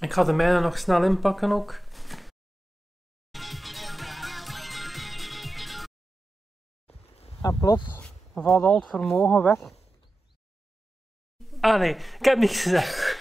Ik ga de mijne nog snel inpakken ook. En plots valt al het vermogen weg. Ah nee, ik heb niks gezegd.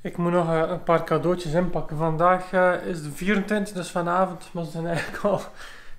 Ik moet nog eh, een paar cadeautjes inpakken. Vandaag eh, is de 24, dus vanavond. Maar ze zijn eigenlijk al,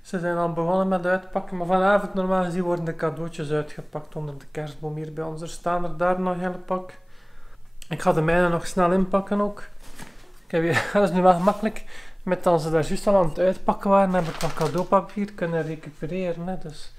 ze zijn al begonnen met uitpakken. Maar vanavond normaal gezien worden de cadeautjes uitgepakt onder de kerstboom hier bij ons. Er staan er daar nog een hele pak. Ik ga de mijne nog snel inpakken ook. Ik heb dat is nu wel gemakkelijk. Met als ze daar juist al aan het uitpakken waren, heb ik wat cadeaupapier kunnen recupereren. Hè. Dus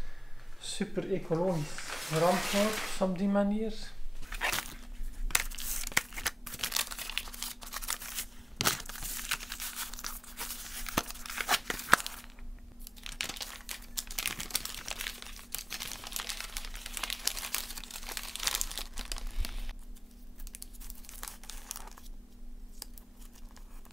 super ecologisch verantwoord op die manier.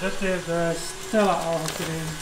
Dit heeft uh, Stella al gekregen.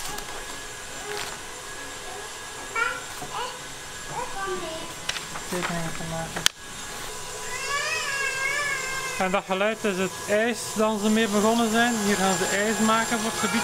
Tekeningen te maken. En dat geluid is het ijs dat ze mee begonnen zijn. Hier gaan ze ijs maken voor het gebied.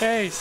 Ijs.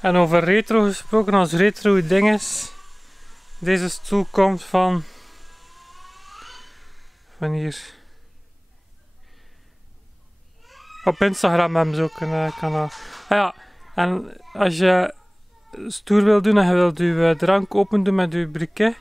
En over retro gesproken, als retro ding is. Deze stoel komt van Op Instagram hebben ze ook een uh, kanaal. Ah ja, en als je stoer wil doen en je wilt je drank open doen met je briquet,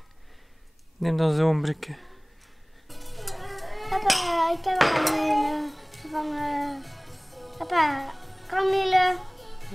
neem dan zo'n briquet. Papa, ik heb een van uh, Papa, kamille.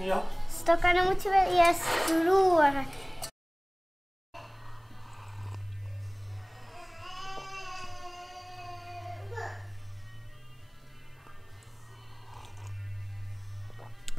Ja. Stok en dan moeten we eerst roeren.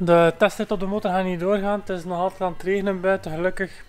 De testrit op de motor gaat niet doorgaan. Het is nog altijd aan het regenen buiten, gelukkig.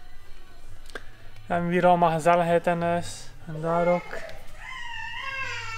We hebben hier allemaal gezelligheid in huis. En daar ook.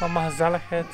Allemaal gezelligheid.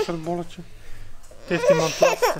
Is het bolletje. Het heeft iemand lastig.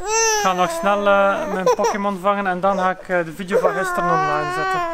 Ik ga nog snel uh, mijn Pokémon vangen en dan ga ik uh, de video van gisteren online zetten.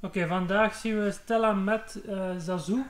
Oké, vandaag zien we Stella met uh, Zazu.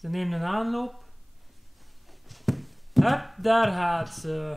Ze neemt een aanloop. Hup, daar gaat ze.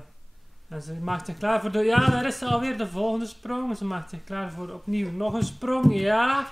En ze maakt zich klaar voor de... Ja, daar is ze alweer de volgende sprong. Ze maakt zich klaar voor opnieuw nog een sprong. Ja,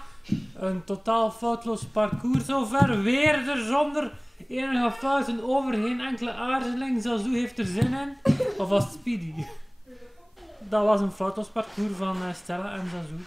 een totaal foutloos parcours zover. Weer er zonder enige fouten over. Geen enkele aarzeling. Zazu heeft er zin in. Of was het Speedy? Dat was een foutloos parcours van uh, Stella en Zazu.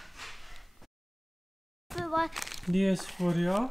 Die is voor jou.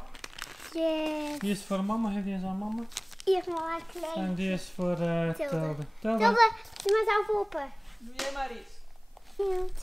Yes. Die is voor mama. Geef die eens aan mama. Hier maar een klein. En die is voor uh, Tilde. Tilde. Doe maar zelf open. Doe jij maar eens.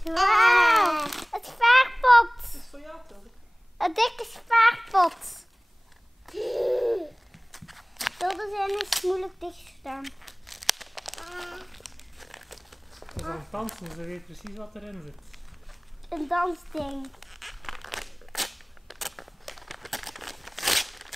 Wauw, het vaarpot. Het is voor jou, Tilde. Het dikke vaarpot. Zijn is moeilijk dichtgestaan. Ze is aan het dansen, ze weet precies wat erin zit. Een dansding.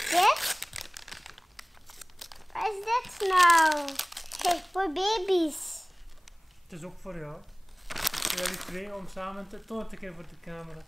Dit? Wat is dit nou? Hey, voor baby's. Het is ook voor jou. Voor jullie twee om samen te tonen een keer voor de camera.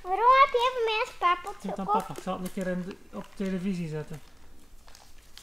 Waarom heb je even mijn spaarpot Zet dan gekocht? papa, ik zal het een keer in de- op televisie zetten.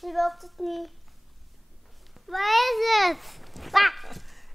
Ze wilt het niet. Wat is het? Wa.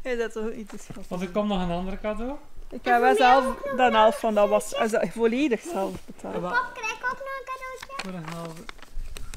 Ja, dat is toch iets schattig. Want er komt nog een andere cadeau. Ik heb wel zelf de helft van dat was volledig zelf En betaald. wat- Pop, krijg ik ook nog een cadeautje? Voor een halve.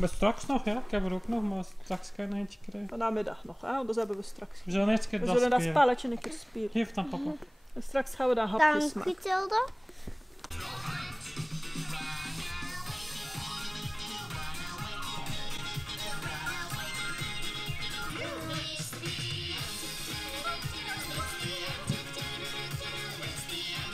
Maar straks nog, ja. Ik heb er ook nog, maar straks kan je er eentje krijgen. Vanmiddag nog, hè? dus hebben we straks. We zullen eerst een keer We dat zullen dat spelletje een keer spelen. Geef het dan papa. En straks gaan we dan hapjes Dank maken. u,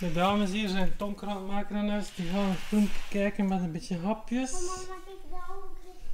De dames hier zijn tonker aan het maken in huis. Die gaan een filmpje kijken met een beetje hapjes.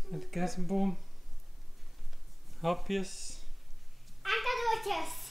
Met de kerstboom. Hapjes. En cadeautjes.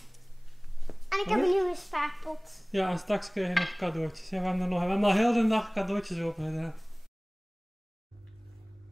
En ik heb een nieuwe spaarpot. Ja, en straks krijg je nog cadeautjes. We, hebben er nog, we hebben al heel de dag cadeautjes open gedaan.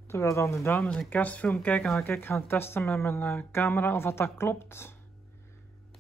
Terwijl dan de dames een kerstfilm kijken, ga ik gaan testen met mijn eh, camera of dat, dat klopt.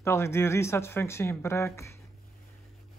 Dat als ik die reset functie gebruik,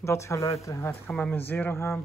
dat geluid gaat. Ik ga met mijn zero gaan.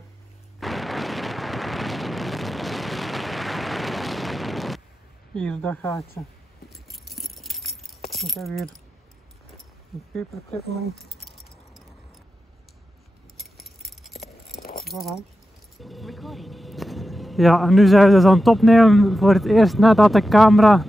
Hier, dat gaatje. Ik heb hier een paperclip mee. Voilà. Ja, en nu zijn we dus aan het opnemen voor het eerst nadat de camera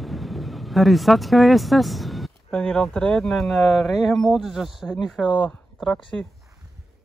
gereset geweest is. Ik ben hier aan het rijden in eh, regenmodus, dus niet veel tractie,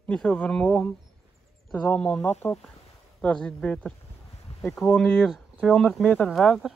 niet veel vermogen. Het is allemaal nat ook, daar ziet het beter. Ik woon hier 200 meter verder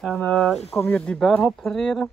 en eh, ik kom hier die berg op gereden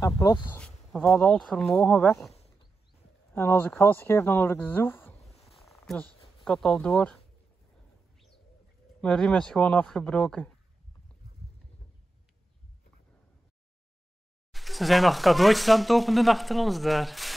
en plots valt al het vermogen weg. En als ik gas geef dan hoor ik zoef, dus ik had al door. Mijn riem is gewoon afgebroken. Ze zijn nog cadeautjes aan het openen achter ons daar.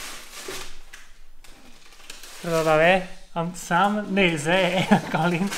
Terwijl dat wij aan het samen, nee zij eigenlijk alleen,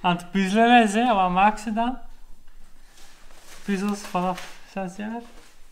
aan het puzzelen is. Hè. Wat maakt ze dan? Puzzels vanaf 6 jaar?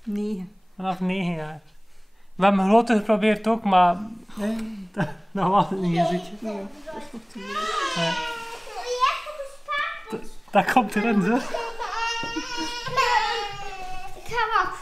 Nee. Vanaf 9 jaar. We hebben grote geprobeerd ook, maar nee, dat, dat was het niet, ziet je. Nee, dat is te? Dat komt erin, zo. Ik ga?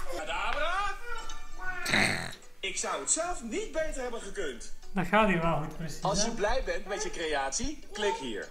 Ik zou het zelf niet beter hebben gekund. Dat gaat hier wel goed, precies. Als je hè? blij bent met je creatie, klik hier.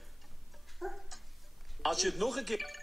Als je het nog een keer...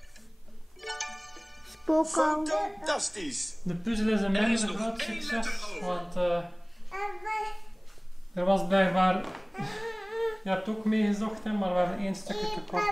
Spookal. Fantastisch! De puzzel is een nog groot succes, want eh, er was blijkbaar... Je hebt ook meegezocht, hè, maar we hebben één stukje te kort.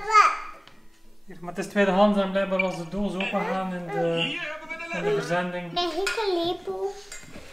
Hier, maar het is tweedehands en blijkbaar was de doos opengegaan in de, Hier hebben we de in de verzending. Ben ik een lepel?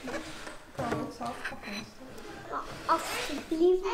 Ik kan het zelf pakken. Alsjeblieft.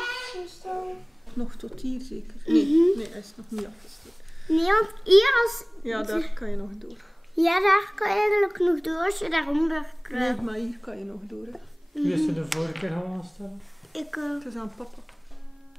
Zo. Nog tot hier zeker? Nee, nee, hij is nog niet afgestoken. Nee, want hier als... Ja, daar kan je nog door. Ja, daar kan je eigenlijk nog door als je daaronder Nee, kruipt. maar hier kan je nog door. Hè. Wie is er de vorige keer gewoon stellen? Ik... eh Het is aan papa.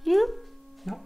ja? Ja.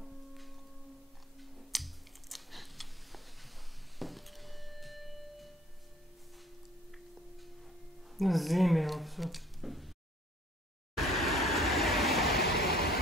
Een zeemeel of zo.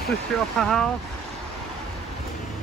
Sushi opgehaald.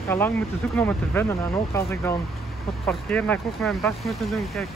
Ik ga lang moeten zoeken om het te vinden. En ook als ik dan moet parkeren, heb ik ook mijn best moeten doen. Kijk,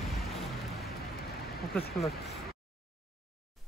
het is gelukt.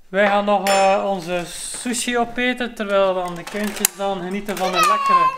Wij gaan nog eh, onze sushi opeten, terwijl dan de kindjes dan genieten van een lekkere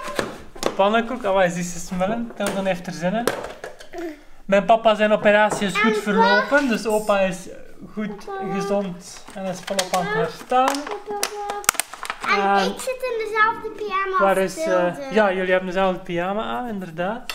pannenkoek. Oh, is die smellen? Tilden heeft er zin in. Mijn papa zijn operatie is goed verlopen, dus opa is goed gezond en is volop aan het herstellen. En Ehm, ik zit in dezelfde pyjama Waar als is, eh, ja, jullie hebben dezelfde pyjama aan, inderdaad.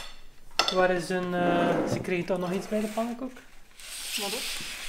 Waar is een, eh, ze kregen toch nog iets bij de pannenkoek? Wat ook?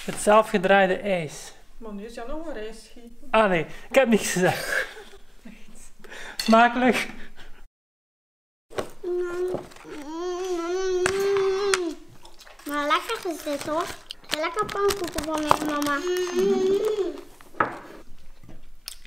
Het zelfgedraaide ijs. Maar nu is ja nog een geven. Ah nee, ik heb niks gezegd. Smakelijk. Mm. Maar lekker is dit hoor. Lekker pannenkoeken van mijn mama.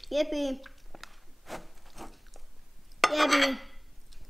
Jippie. Jippie.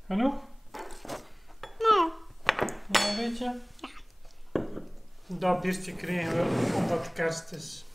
Genoeg? Nou, Ja, een beetje. Dat biertje kregen we omdat het kerst is.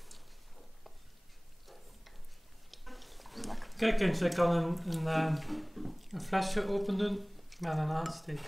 Kijk eens, ik kan een, een, eh, een flesje open doen met een aansteek.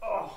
Oh.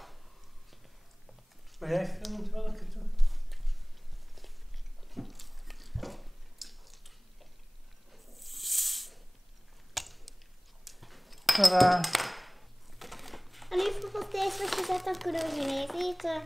Maar jij filmt wel een keer toe. Tadaa. en nu bijvoorbeeld deze wat je zegt, dan kunnen we geen even eten.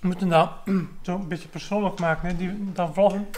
We moeten dat zo een beetje persoonlijk maken, hè? Die, dat vloggen.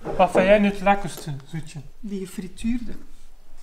Wat vind jij nu het lekkerste, zoetje? Die gefrituurde.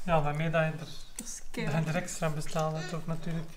Ja, daarmee dat je er, Dat je er extra bestaan hebt ook natuurlijk.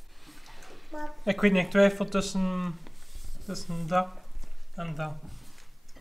Ik weet niet, ik twijfel tussen, tussen dat en dat.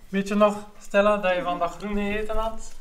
Weet je nog, Stella, dat je van dat groen gegeten had?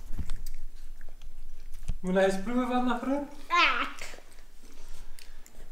Moet je eens proeven van dat groen?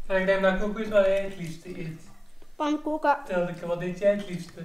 En ik denk dat ik ook weet wat jij het liefste eet. Pannenkoeken. Telde wat eet jij het liefste?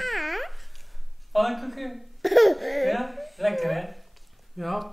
Pannenkoeken? Ja? Lekker hè? Ja.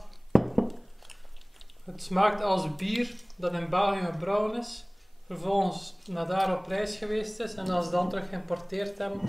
Het smaakt als bier dat in België gebrouwen is. Vervolgens naar daar op reis geweest is. En als ze dan terug geïmporteerd hebben.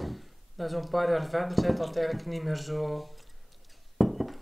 Dan zo'n paar jaar verder zit dat eigenlijk niet meer zo,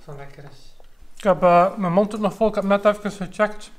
zo lekker is. Ik heb eh, mijn mond ook nog vol. Ik heb net even gecheckt.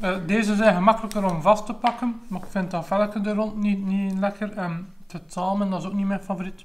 Eh, deze zijn gemakkelijker om vast te pakken, maar ik vind dat velken er rond niet, niet lekker. En het salmon, dat is ook niet mijn favoriet.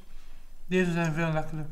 Deze zijn veel lekkerder.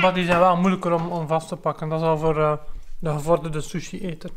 Maar die zijn wel moeilijker om, om vast te pakken. Dat is al voor eh, de gevorderde sushi eter.